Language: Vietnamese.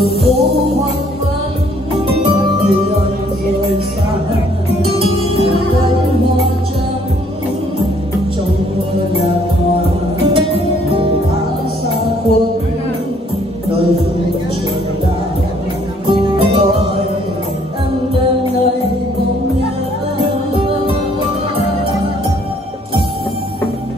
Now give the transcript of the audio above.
Yeah.